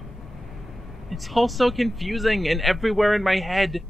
It's all so confusing and everywhere in my head.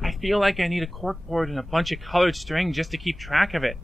I feel like I need a corkboard and a bunch of colored string just to keep track of it.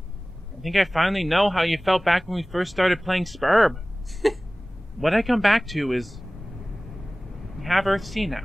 I think I finally know how you felt back when we first started playing Sburb. what I come back to is we have Earth C now.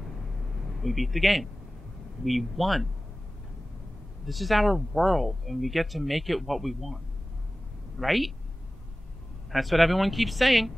We beat the game. We want. This is our world, and we get to make it what we want. Right? That's what everyone keeps saying.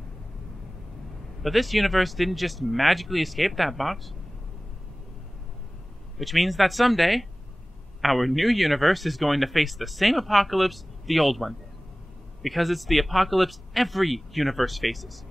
But this universe didn't just magically escape that box. Which means that someday, our new universe is going to face the same apocalypse the old one did. Because it's the apocalypse every universe faces.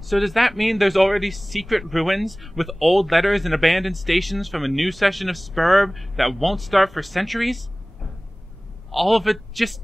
So does that mean there's already secret ruins with old letters and abandoned stations from a new session of Sburb that won't start for centuries? All of it just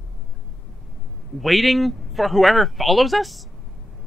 waiting for whoever follows us?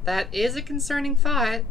That is a concerning thought.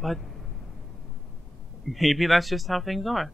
But maybe that's just how things are.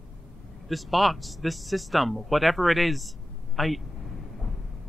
This box, this system, whatever it is, I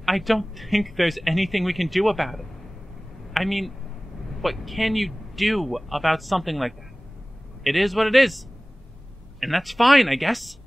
I don't think there's anything we can do about it. I mean, what can you do about something like that? It is what it is. And that's fine, I guess.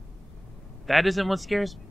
That isn't what scares me.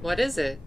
What is it?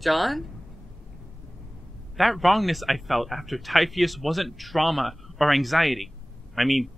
John? That wrongness I felt after Typheus wasn't trauma or anxiety. I mean,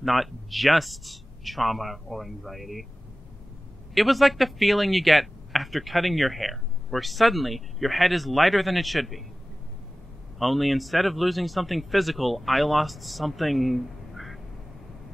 not just trauma or anxiety. It was like the feeling you get after cutting your hair, where suddenly your head is lighter than it should be. Only instead of losing something physical, I lost something.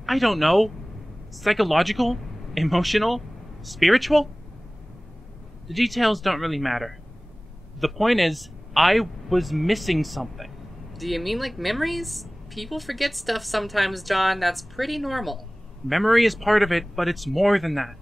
I don't know. Psychological? Emotional? Spiritual? The details don't really matter. The point is, I was missing something. Do you mean like memories? People forget stuff sometimes, John. That's pretty normal. Memory is part of it, but it's more than that.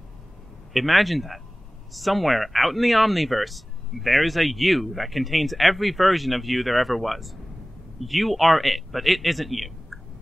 Imagine that. Somewhere out in the Omniverse, there's a you that contains every version of you there ever was. You are it, but it isn't you.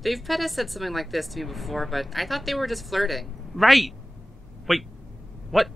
Dave Pettis said something like this to me before, but I thought they were just flirting. Right! Wait, what?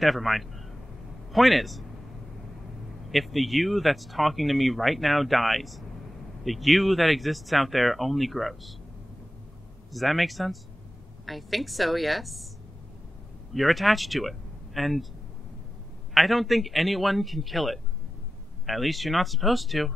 Never mind. Point is, if the you that's talking to me right now dies, the you that exists out there only grows. Does that make sense? I think so, yes. You're attached to it, and I don't think anyone can kill it. At least you're not supposed to.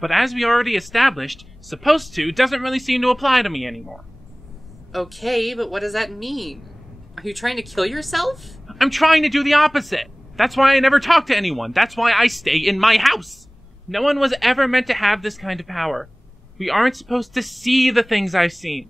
But as we already established, supposed to doesn't really seem to apply to me anymore. Okay, but what does that mean? Are you trying to kill yourself? I'm trying to do the opposite. That's why I never talk to anyone. That's why I stay in my house. No one was ever meant to have this kind of power. We aren't supposed to see the things I've seen.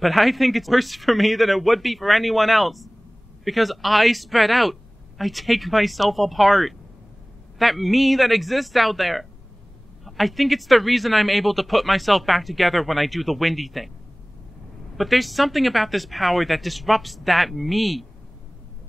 But I think it's worse for me than it would be for anyone else. Because I spread out. I take myself apart. That me that exists out there. I think it's the reason I'm able to put myself back together when I do the windy thing. But there's something about this power that disrupts that me.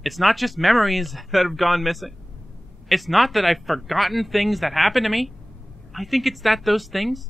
It's not just memories that have gone missing. It's not that I've forgotten things that happened to me. I think it's that those things,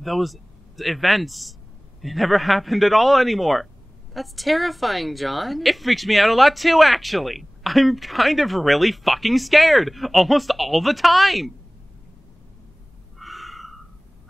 those events, they never happened at all anymore. That's terrifying, John. It freaks me out a lot too, actually. I'm kind of really fucking scared almost all the time.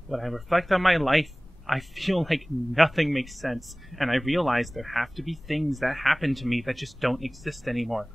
when I reflect on my life, I feel like nothing makes sense, and I realize there have to be things that happened to me that just don't exist anymore.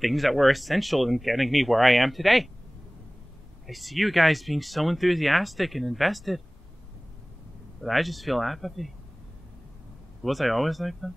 Things that were essential in getting me where I am today. I see you guys being so enthusiastic and invested, but I just feel apathy. Was I always like that?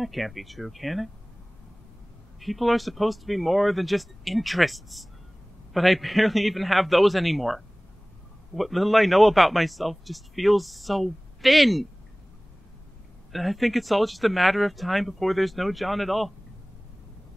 That can't be true, can it? People are supposed to be more than just interests, but I barely even have those anymore. what little I know about myself just feels so thin. And I think it's all just a matter of time before there's no John at all.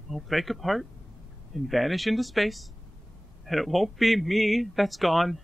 I'll break apart and vanish into space, and it won't be me that's gone.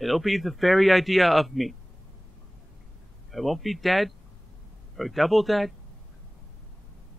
It'll be the very idea of me. I won't be dead or double dead.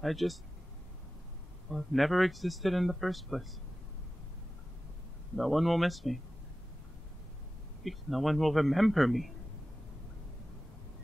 I just well, I've never existed in the first place. No one will miss me. No one will remember me.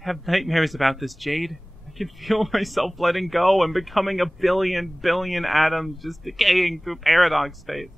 I have nightmares about this, Jade. I can feel myself letting go and becoming a billion, billion atoms just decaying through paradox space.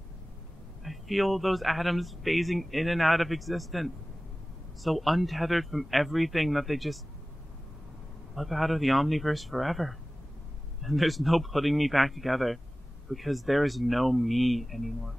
I feel those atoms phasing in and out of existence, so untethered from everything that they just slip out of the omniverse forever. And there's no putting me back together because there is no me anymore.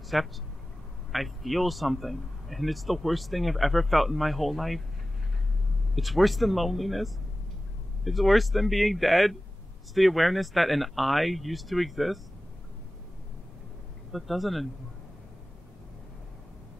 Except I feel something, and it's the worst thing I've ever felt in my whole life. It's worse than loneliness. It's worse than being dead. It's the awareness that an I used to exist, but doesn't anymore.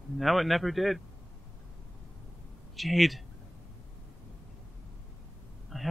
Now it never did. Jade.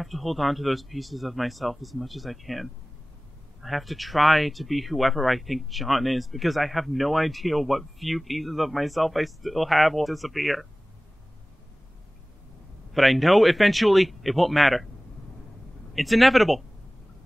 Have to hold on to those pieces of myself as much as I can. I have to try to be whoever I think John is because I have no idea what few pieces of myself I still have will disappear. But I know eventually it won't matter. It's inevitable.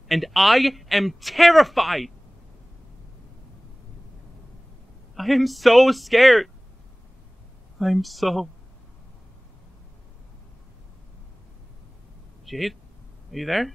And I am terrified. I am so scared. I'm so. Jade, are you there?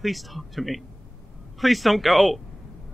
Please talk to me. Please don't go.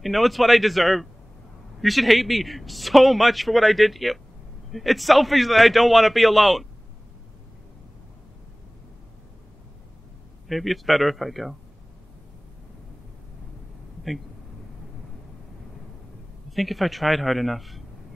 I know it's what I deserve. You should hate me so much for what I did to you. It's selfish that I don't want to be alone. Maybe it's better if I go. I think. I think if I tried hard enough,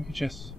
I could just.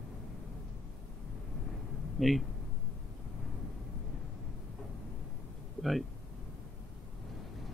Maybe. I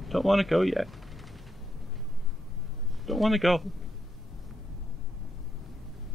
don't want to go yet. Don't want to go.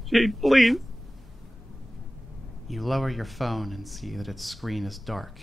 Jade, please. You lower your phone and see that its screen is dark.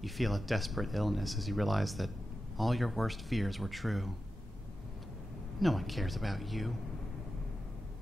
You feel a desperate illness as you realize that all your worst fears were true. No one cares about you.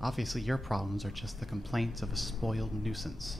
Obviously, your problems are just the complaints of a spoiled nuisance.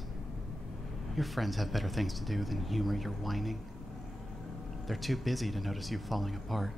Your friends have better things to do than humor your whining. They're too busy to notice you falling apart.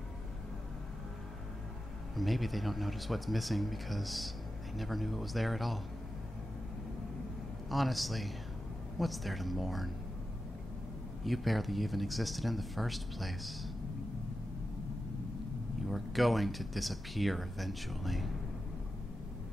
Or maybe they don't notice what's missing because they never knew it was there at all. Honestly, what's there to mourn? You barely even existed in the first place. You are going to disappear eventually.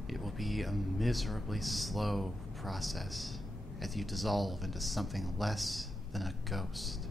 It will be a miserably slow process as you dissolve into something less than a ghost.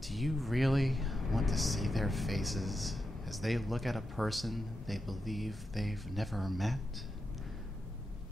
Do you really want to see their faces as they look at a person they believe they've never met?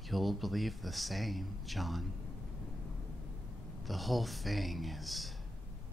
You'll believe the same, John. The whole thing is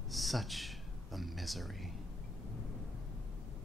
such a misery.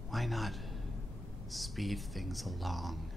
Why not speed things along?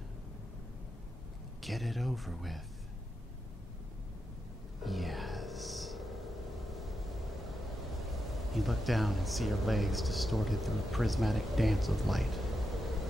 Get it over with. Yes. You look down and see your legs distorted through a prismatic dance of light.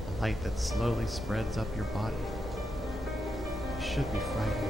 A light that slowly spreads up your body. You should be frightened.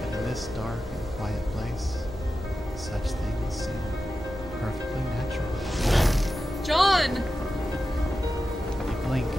But in this dark and quiet place, such things seem perfectly natural. John! You blink,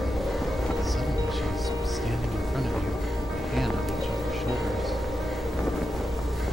suddenly she's standing in front of you, a hand on each of your shoulders.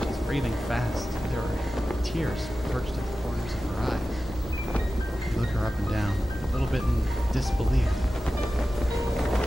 She's breathing fast. There are tears perched at the You look her up and down, a little bit in disbelief.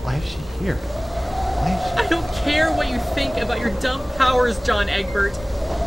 Why is she here? Why is she? I don't care what you think about your dumb powers, John Egbert.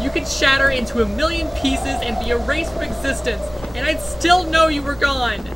You could shatter into a million pieces and be erased from existence, and I'd still know you were gone.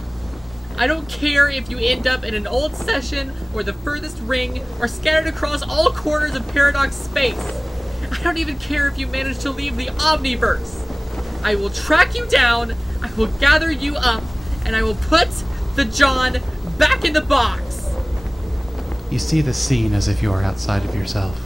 I don't care if you end up in an old session or the furthest ring or scattered across all corners of Paradox space. I don't even care if you manage to leave the Omniverse. I will track you down, I will gather you up, and I will put the John back in the box. You see the scene as if you are outside of yourself.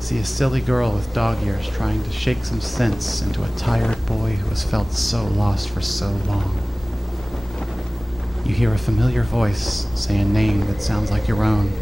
See a silly girl with dog ears trying to shake some sense into a tired boy who has felt so lost for so long. You hear a familiar voice say a name that sounds like your own.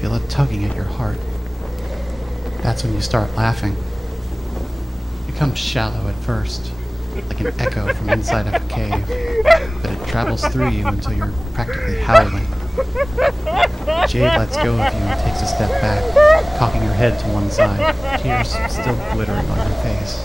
Feel a tugging at your heart. That's when you start laughing. It comes shallow at first, like an echo from inside of a cave, but it travels through you until you're practically howling. Jade lets go of you and takes a step back, cocking her head to one side, tears still glittering on her face.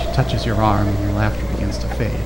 She touches your arm and your laughter begins to fade.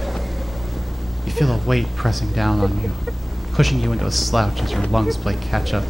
You feel a weight pressing down on you, pushing you into a slouch as your lungs play catch up.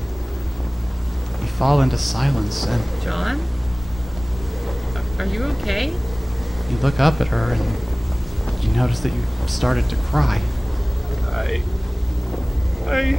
You fall into silence and John? Are- Are you okay? you look up at her and you notice that you started to cry. I. I.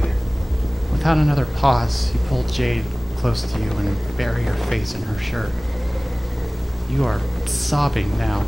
Without another pause, you pull Jade close to you and bury your face in her shirt. You are sobbing now,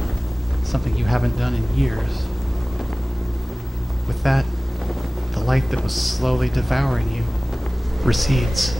something you haven't done in years. With that, the light that was slowly devouring you recedes.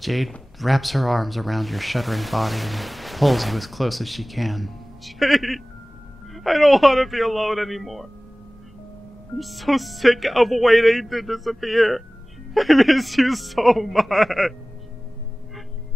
Jade wraps her arms around your shuddering body and pulls you as close as she can. Jade, I don't want to be alone anymore. I'm so sick of waiting to disappear. I miss you so much.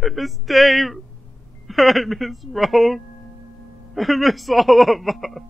I miss Dave. I miss Rose. I miss all of us.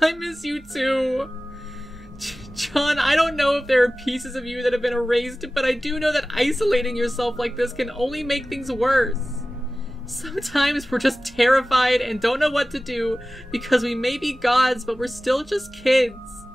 I miss you too. J- John, I don't know if there are pieces of you that have been erased, but I do know that isolating yourself like this can only make things worse. Sometimes we're just terrified and don't know what to do because we may be gods, but we're still just kids.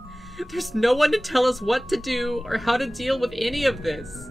There's no one to tell us what to do or how to deal with any of this.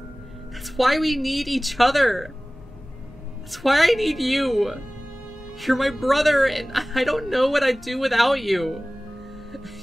That's why we need each other. That's why I need you. You're my brother, and I don't know what I'd do without you.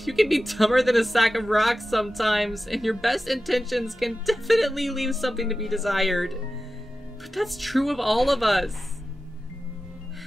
You can be dumber than a sack of rocks sometimes, and your best intentions can definitely leave something to be desired. But that's true of all of us.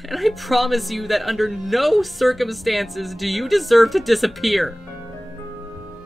And I promise you that under no circumstances do you deserve to disappear.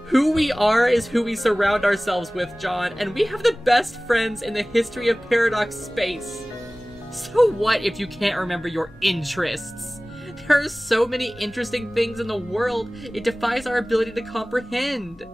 Who we are is who we surround ourselves with, John, and we have the best friends in the history of Paradox Space. So what if you can't remember your interests? There are so many interesting things in the world, it defies our ability to comprehend.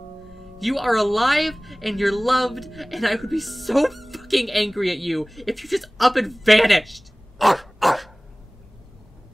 You are alive and you're loved, and I would be so fucking angry at you if you just up and vanished.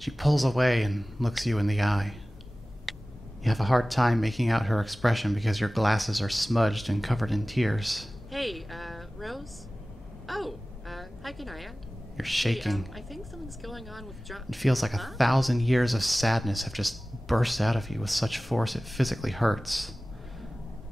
She pulls away and looks you in the eye. You have a hard time making out her expression because your glasses are smudged and covered in tears. Hey, uh, Rose? Oh, uh, hi, Kanaya. You're shaking. I think something's going on with John. It feels like a thousand years of sadness have just burst out of you with such force it physically hurts.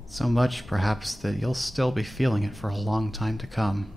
So much, perhaps, that you'll still be feeling it for a long time to come.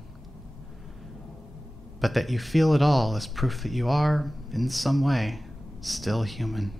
But that you feel it all is proof that you are, in some way, still human.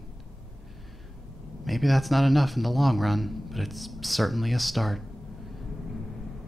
Maybe that's not enough in the long run, but it's certainly a start.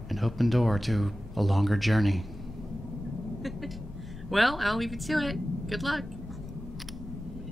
An open door to a longer journey. Well, I'll leave you to it. Good luck.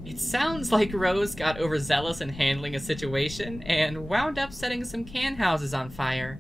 It sounds like Rose got overzealous in handling a situation and wound up setting some can houses on fire.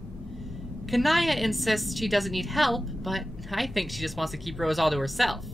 Kanaya insists she doesn't need help, but I think she just wants to keep Rose all to herself.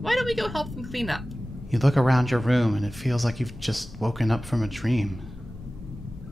Why don't we go help them clean up? You look around your room and it feels like you've just woken up from a dream.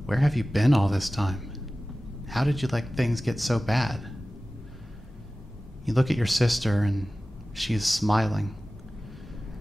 Where have you been all this time? How did you let things get so bad? You look at your sister and she is smiling.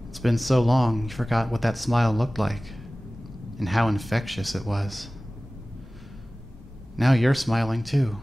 It's been so long you forgot what that smile looked like and how infectious it was. Now you're smiling too.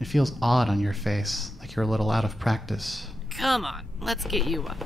It feels odd on your face, like you're a little out of practice. Come on, let's get you up.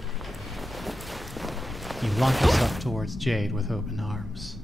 You launch yourself towards Jade with open arms.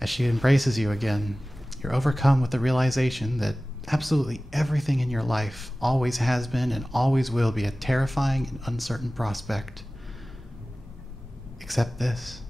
As she embraces you again, you're overcome with the realization that absolutely everything in your life always has been and always will be a terrifying and uncertain prospect. Except this.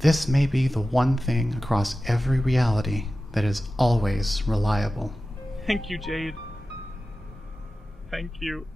This may be the one thing across every reality that is always reliable. Thank you, Jade. Thank you.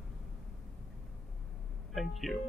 Thank you.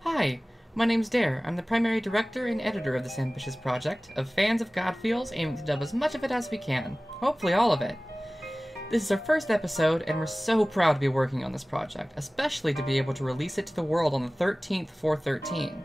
Hi, my name's Dare. I'm the primary director and editor of this ambitious project of fans of Godfeels aiming to dub as much of it as we can. Hopefully, all of it. This is our first episode, and we're so proud to be working on this project, especially to be able to release it to the world on the 13th for 13.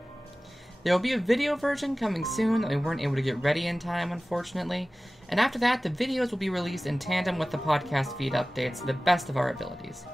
There will be a video version coming soon that we weren't able to get ready in time, unfortunately, and after that, the videos will be released in tandem with the podcast feed updates the best of our abilities.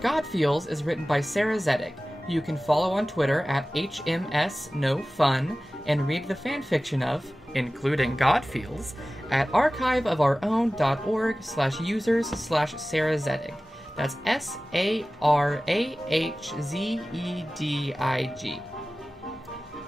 Godfeels is written by Sarah Zedig, who you can follow on Twitter at HMSNoFun and read the fanfiction of, including Godfeels, at archiveofourown.org slash users slash Sarah Zedig. That's S A R A H Z E D I G.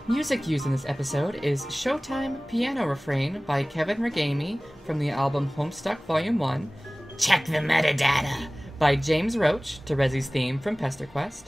Music used in this episode is Showtime Piano Refrain by Kevin Regamey from the album Homestuck Volume 1, Check the Metadata by James Roach Terezi's theme from PesterQuest,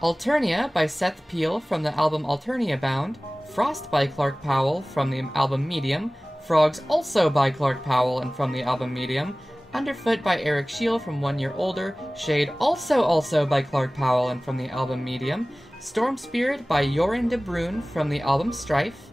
Alternia by Seth Peelle from the album Alternia Bound, Frost by Clark Powell from the album Medium, Frogs also by Clark Powell and from the album Medium, Underfoot by Erik Scheele from One Year Older, Shade also also by Clark Powell and from the album Medium, Storm Spirit by Joren de Bruin from the album Strife,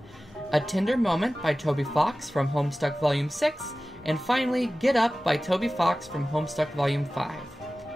A Tender Moment by Toby Fox from Homestuck Volume 6, and finally Get Up by Toby Fox from Homestuck Volume 5,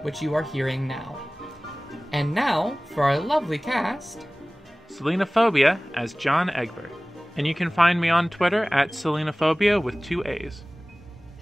which you are hearing now. And now, for our lovely cast. Selenaphobia as John Egbert. And you can find me on Twitter at Selenaphobia with two A's.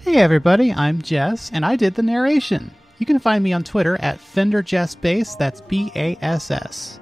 Hey everybody, I'm Jess, and I did the narration. You can find me on Twitter at FenderJessBass, that's B A S S.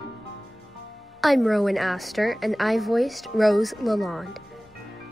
I'm Rowan Astor, and I voiced Rose Lalonde.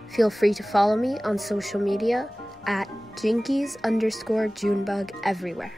Feel free to follow me on social media at Jinkies underscore Junebug everywhere.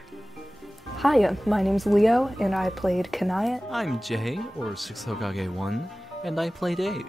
Hiya, my name's Leo, and I played Kanaya. I'm Jay, or Sixhokage1, and I play Dave.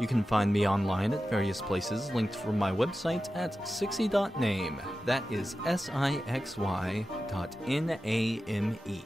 You can find me online at various places linked from my website at sixy.name. That is S I X Y dot N A M E.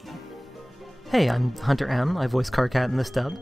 Hey, I'm Hunter M. I voice Karkat in this dub.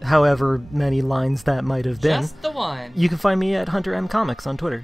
However many lines that might have been. Just the one. You can find me at Hunter M Comics on Twitter.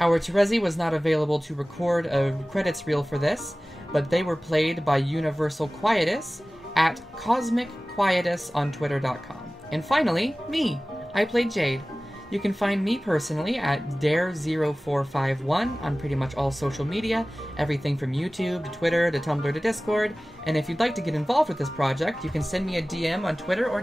Our Terezi was not available to record a credits reel for this, but they were played by Universal Quietus at Cosmic Quietus on Twitter.com. And finally, me. I played Jade. You can find me personally at Dare0451 on pretty much all social media, everything from YouTube to Twitter to Tumblr to Discord. And if you'd like to get involved with this project, you can send me a DM on Twitter or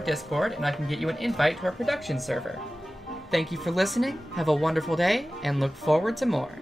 Discord, and I can get you an invite to our production server. Thank you for listening, have a wonderful day, and look forward to more.